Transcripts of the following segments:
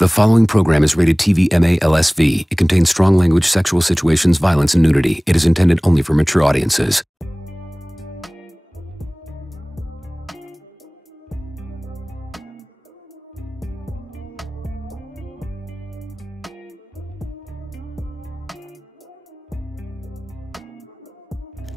The following program is rated TV MA LSV. It contains strong language, sexual situations, violence, and nudity. It is intended only for mature audiences.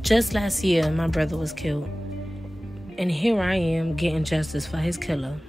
Just last year, my brother was killed. And here I am getting justice for his killer.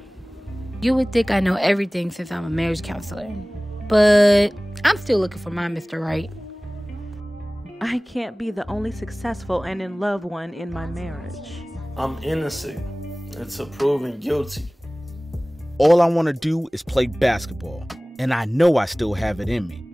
You would think I know everything since I'm a marriage counselor. But I'm still looking for my Mr. Right. I can't be the only successful and in love one in my marriage. I'm innocent. It's a proven guilty. All I want to do is play basketball, and I know I still have it in me.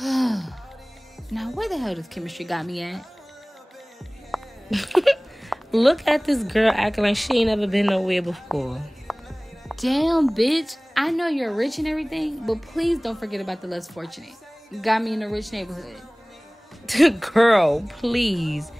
now, where the hell does chemistry got me at? Look at this girl acting like she ain't never been nowhere before. Damn, bitch. I know you're rich and everything, but please don't forget about the less fortunate. Got me in a rich neighborhood. girl, please.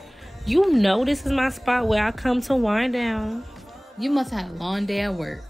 You know this is my spot where I come to wind down. You must have a long day at work.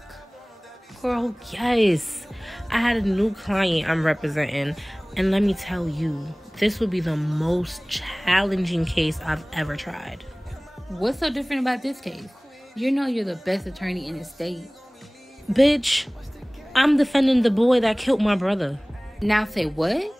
Girl, yes. I had a new client I'm representing, and let me tell you, this would be the most challenging case I've ever tried. What's so different about this case? You know you're the best attorney in the state. Bitch, I'm defending the boy that killed my brother. Now say what?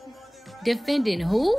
Defending who?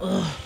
Ugh,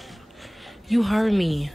you heard me.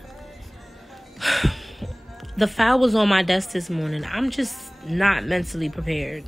the file was on my desk this morning. I'm just not mentally prepared.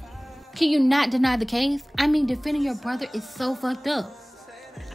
Can you not deny the case? I mean, defending your brother is so fucked up.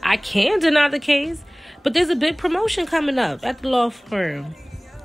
I can deny the case, but there's a big promotion coming up at the law firm.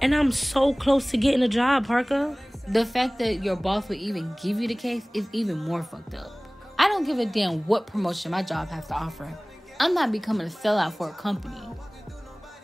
And I'm so close to getting a job, Parker. The fact that your boss would even give you the case is even more fucked up. I don't give a damn what promotion my job has to offer. I'm not becoming a sellout for a company.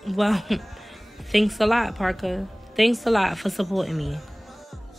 Well, thanks a lot, Parker. Thanks a lot for supporting me.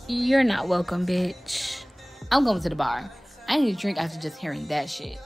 You're not welcome, bitch. I'm going to the bar. I need a drink after just hearing that shit.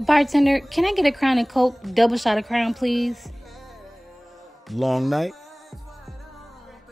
Bartender, can I get a crown and coke, double shot of crown, please? Long night?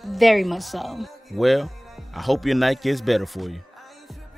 Very much so. Well, I hope your night gets better for you.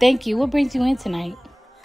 Thank you. What brings you in tonight?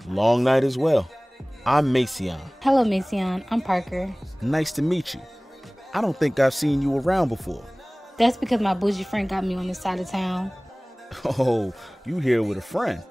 Long night as well. I'm Macion. Hello, Macion. I'm Parker. Nice to meet you. I don't think I've seen you around before. That's because my bougie friend got me on this side of town. Oh, you here with a friend?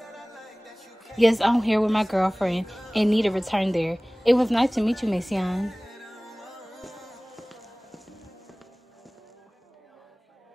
Yes, I'm here with my girlfriend and need a return there. It was nice to meet you, Macion.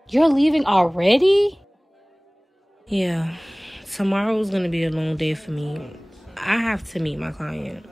You're leaving already? Yeah. Tomorrow's gonna be a long day for me. I have to meet my client.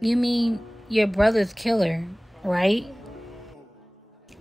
You mean your brother's killer, right?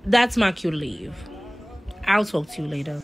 That's my cue to leave. I'll talk to you later.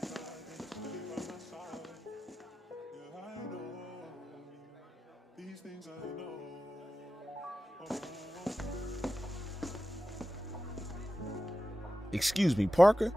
Excuse me, Parker?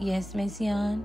Yes, Macion.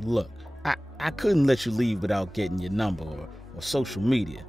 Look, I, I couldn't let you leave without getting your number or, or social media.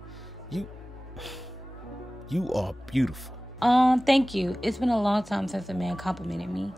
You you are beautiful. Um, thank you. It's been a long time since a man complimented me.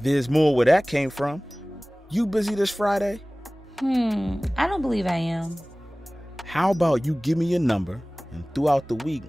There's more where that came from. You busy this Friday? Hmm, I don't believe I am. How about you give me your number and throughout the week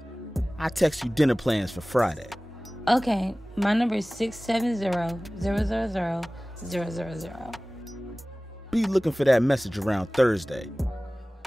I text you dinner plans for Friday. Okay, my number is 670-000-000. Be looking for that message around Thursday.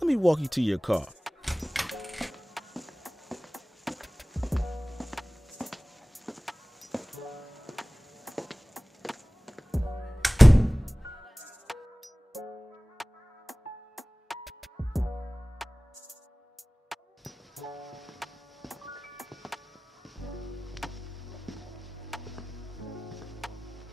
Let me walk you to your car.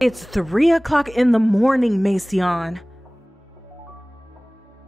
It's three o'clock in the morning, Macion.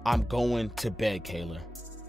I'm going to bed, Kayla.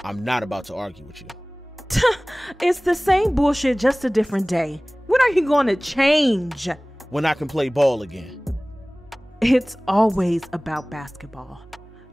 I'm not about to argue with you. it's the same bullshit, just a different day. When are you going to change? When I can play ball again. It's always about basketball.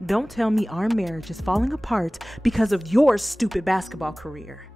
Don't tell me our marriage is falling apart because of your stupid basketball career.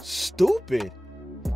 Stupid?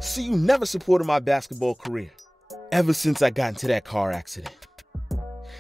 See, you never supported my basketball career. Ever since I got into that car accident.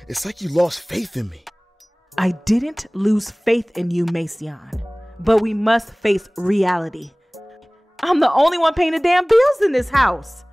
It's like you lost faith in me. I didn't lose faith in you, Macion. But we must face reality. I'm the only one paying the damn bills in this house.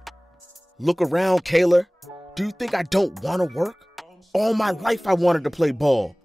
Look around, Kayla. Do you think I don't want to work? All my life I wanted to play ball.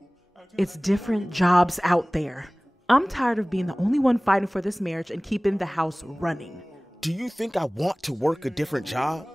It's different jobs out there. I'm tired of being the only one fighting for this marriage and keeping the house running. Do you think I want to work a different job?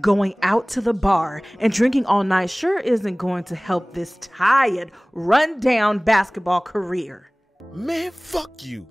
Going out to the bar and drinking all night sure isn't going to help this tired, run down basketball career. Man, fuck you.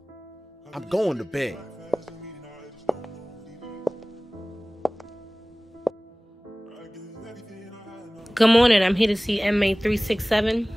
I'm going to bed. Good morning. I'm here to see MA 367.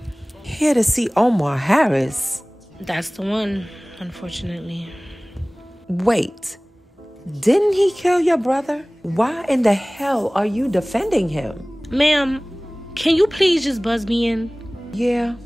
Here to see Omar Harris. That's the one, unfortunately. Wait, didn't he kill your brother? Why in the hell are you defending him? Ma'am, can you please just buzz me in? Yeah,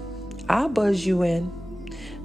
I'll buzz you in.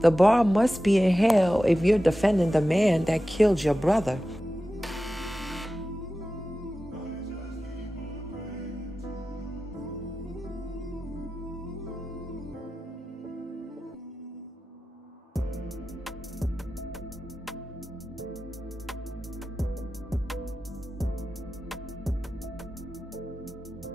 The bar must be in hell if you're defending the man that killed your brother.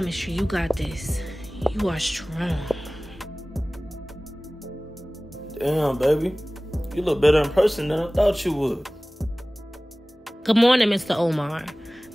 Chemistry, you got this. You are strong. Damn, baby. You look better in person than I thought you would. Good morning, Mr. Omar.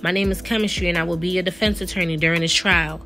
My name is Chemistry, and I will be your defense attorney during this trial.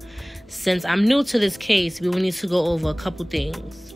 Since I'm new to this case, we will need to go over a couple things.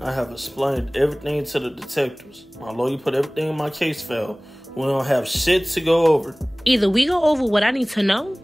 I have explained everything to the detectives. My lawyer put everything in my case file. We don't have shit to go over. Either we go over what I need to know,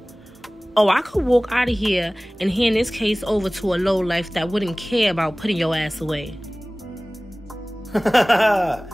or I could walk out of here and hand this case over to a low life that wouldn't care about putting your ass away. but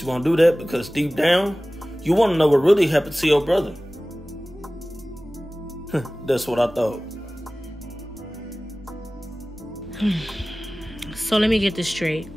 you won't do that because deep down, you want to know what really happened to your brother. That's what I thought. So let me get this straight.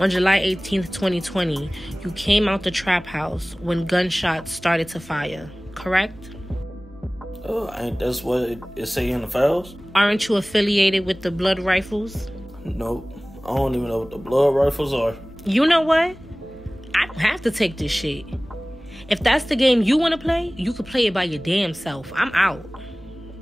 On July 18th, 2020, you came out the trap house when gunshots started to fire, correct? Uh, ain't that's what it, it say in the files? Aren't you affiliated with the Blood Rifles? Nope. I don't even know what the blood rifles are. You know what? I don't have to take this shit. If that's the game you want to play, you could play it by your damn self. I'm out.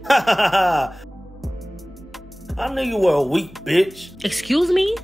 I knew you were a weak bitch. Excuse me?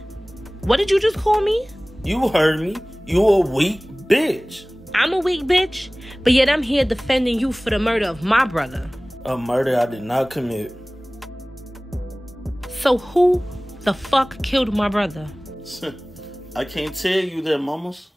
What did you just call me? You heard me. You a weak bitch. I'm a weak bitch, but yet I'm here defending you for the murder of my brother. A murder I did not commit. So who the fuck killed my brother? I can't tell you that, mamas.